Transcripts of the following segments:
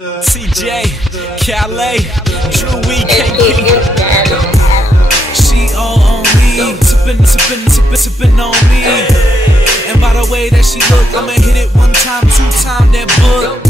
TJ, Calais, Drew E, KP. She all on me, sippin', sippin', sippin', sippin' on me. And by the way that she look, I'ma hit it one time, two time that book.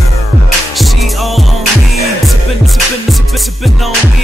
She all on me, sippin', sippin', sippin', sippin' on me.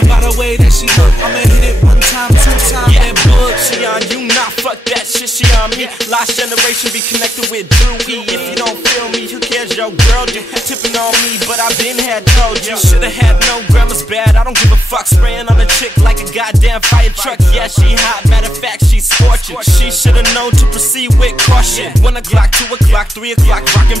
And by the way that she look, I'ma hit it one time, two time that book. She on you, not fuck that shit, she on me. Last generation be connected with Drew E. If you don't feel me, yo, girl? Do tipping on me, but I been had told you. Shoulda had no grandma's bad, I don't give a fuck. Spraying on a chick like a goddamn fire truck. Yeah, she hot, matter of fact, she's scorching. She shoulda known to proceed with caution. One o'clock, two o'clock, three o'clock, rocking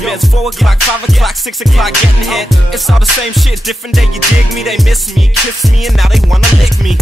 beds. Four o'clock, five o'clock, six o'clock, getting hit. It's all the same shit, different day. You dig me, they miss me, kiss me, and now they wanna lick me.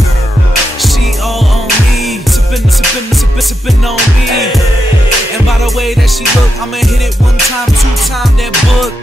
She all on me, sippin', sippin', sippin', sippin' on me. And by the way that she look, I'ma hit it one time, two time that book.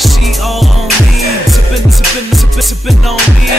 She all on me, sippin', sippin', sippin', sippin' on me.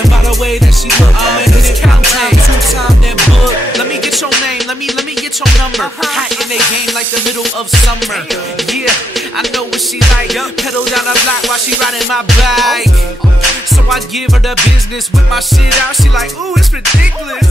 And by the way that she look, I'ma hit it one time, two time that book. Let me get your name, let me let me get your number. Uh-huh. Hot in the game like the middle of summer. Yeah, I know what she like. Pedal down the block while she riding my bike. So I give her the business with my shit out. She like, ooh, it's ridiculous.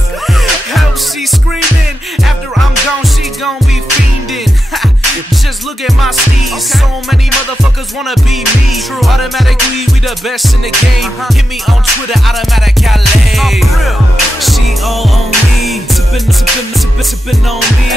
Help, she screaming. After I'm gone, she gon' be fiending. Just look at my steez. So many motherfuckers wanna be me. True. Automatically, we the best in the game. Uh-huh. Hit me on Twitter, automatic Calais. Oh, she all on me, sippin', sippin', sippin', sippin' on me.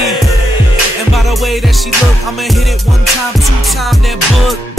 And by the way that she look, I'ma hit it one time, two time that book.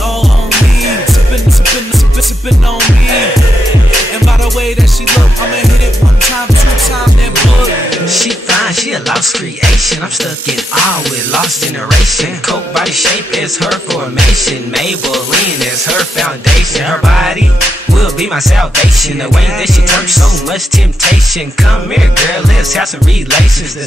All on me, sippin', sippin', sippin', sippin' on me. And by the way that she look, I'ma hit it one time, two time that book. She fine, she a lost creation. I'm stuck in awe with lost generation. Coke body shape is her formation. Maybelline is her foundation. Her body will be my salvation. The way that she turns so much temptation. Come here, girl, let's have some relations. The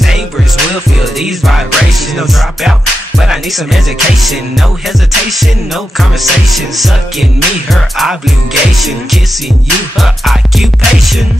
neighbors will feel these vibrations. No dropout, but I need some education. No hesitation, no conversation. Sucking me, her obligation. Kissing you, her occupation.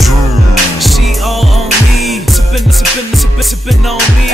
She all on me, sippin', sippin', sippin', sippin' on me.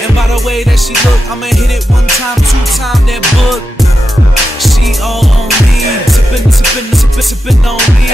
And by the way that she look, I'ma hit it one time, two time that book. She all on me, sippin', sippin', sippin', sippin' on me.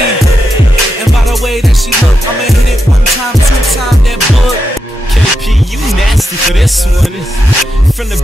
And by the way that she look, I'ma hit it one time, two time that book. KP, you nasty for this one. From the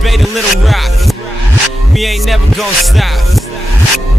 we ain't never gonna stop,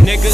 nigga.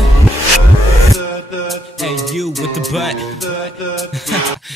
Hey, you with the butt.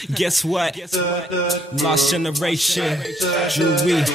Guess what? Lost generation, Drewy.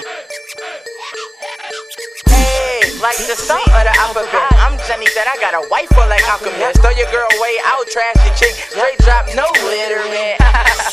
Hey, like the song of the alphabet. I'm Jenny that I got a wife for like alchemist. Throw your girl way out, trash the chick. Straight drop, no littering.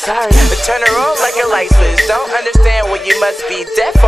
Sorry, but turn her on like a light switch. Don't understand what you must be deaf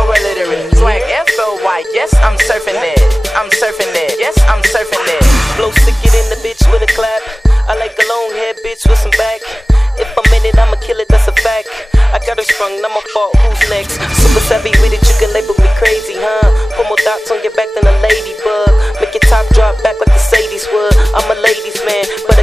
fault, who's next? Super savvy with it, you can label me crazy, huh? Put more dots on your back than a ladybug. Make your top drop back like the Sadies would. I'm a ladies man, but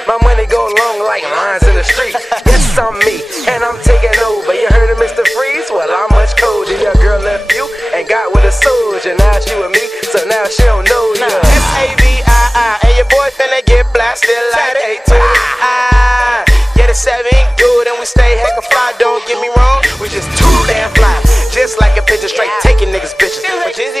Just straight taking niggas bitches. But Jizzy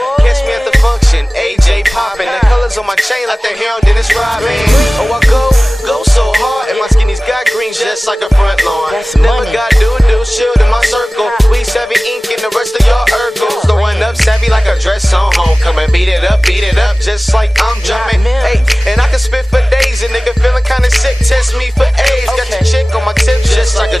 got green just like a front lawn. That's Never money. got do do shield in my circle. We savvy ink and the rest of y'all Urkels. throwing up savvy like a dress on homecoming. Beat it up, beat it up just like I'm drumming. Hey, and I can spit for days. A nigga feeling kinda sick. Test me for A's. Got your chick on my tip just like a.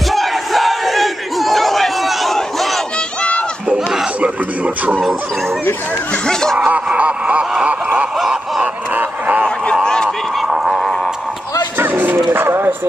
Slapping electrons.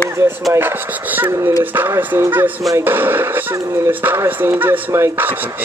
front lawn. Never stars, then you just might shooting in the stars, then you just might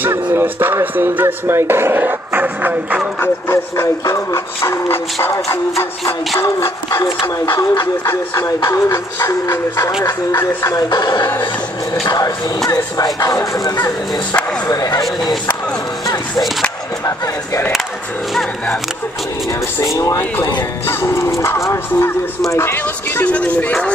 shooting in the stars, then you just might just might kill, just just might kill me. Shooting in the stars, then you just might kill me. Just might kill, just just might kill me. Shooting in the stars, then you just might shooting in the stars, then you just might kill. Cause I'm chilling in space the aliens flew. They say and my pants got an attitude, and I'm clean. Never seen one clean. Shooting in the stars, then you just might shooting in the stars, then just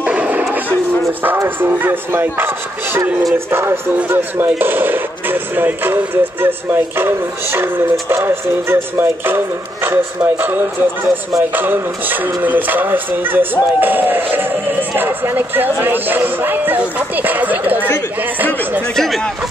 might shooting in the stars, then you just might shooting in the stars, then you just might just might kill, just just might kill me. Shooting in the stars, then you just might kill me. Just might kill, just just might kill me. Shooting in the stars, then you just might kill me. Stars gonna kill me. Right, so off the edge, it goes to the gas station.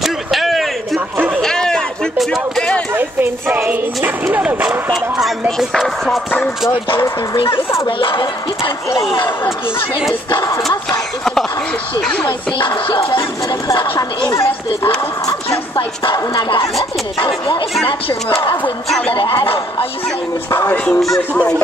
Cupid, hey, My heart, I got whipping low with my. You know the rules, got a hard necklaces, tattoos, gold jewels, and rings. It's all relevant. You can see the hair fucking trend is stuff to my side. It's a bunch of shit. You ain't seen the shit. Dressed for the club, trying to impress the dudes. I'm dressed like that when I got nothing to do. It's natural. I wouldn't tell her to have it. Are you saying the stars, then you just might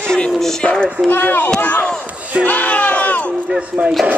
shooting in the just might shooting in the then you just might just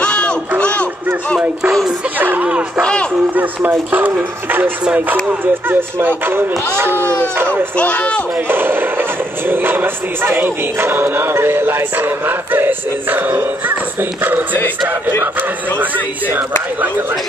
might kill, just just might kill me. Shooting in the stars, then you just might kill me. Just might kill, just just might kill me. Shooting in the stars, then you just might kill me. Junior, my sleeves can't be clone. I red lights in my fashion zone. Speak through to the stop in my presence. My feet shine bright like a light.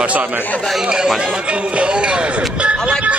Oh, sorry, man. Mine. I like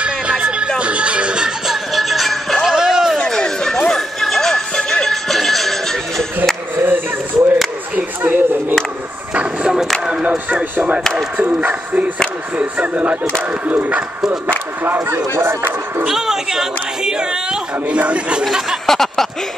tattoos. These honeysuckles, something like the bird flu. Foot like a closet, what I go through. Oh my god, my hero! I mean, I'm good.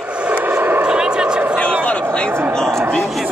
Can I touch your There was a lot of planes and and these.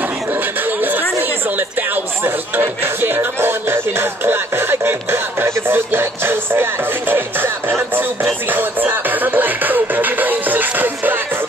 He's on a thousand. Yeah, I'm on like a new block. I get guap, niggas look like Jill Scott. Can't stop, I'm too busy on top. I'm like Kobe, you lanes just spin blocks.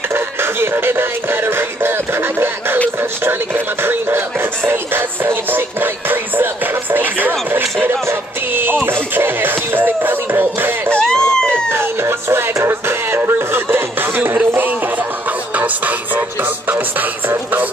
Yeah, and I ain't gotta read up. I got colors, I'm just trying to get my dream up. See us and your chick might freeze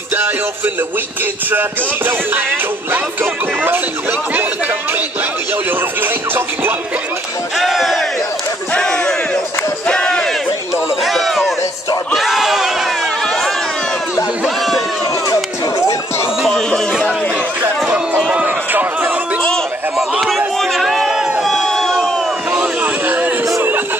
pussy die off in the weekend trap. I don't like go go. My sex make her wanna come back like a yo yo. If you ain't talking, guap.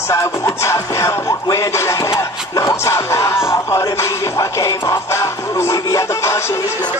Bone on my side with the top down. Wearing in the hair, no top out. Pardon me if I came off out. When we be at the function, these girls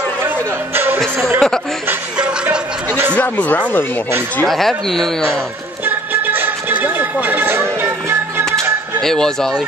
You gotta move around a little more, homie G. I have been moving around. It was Ollie.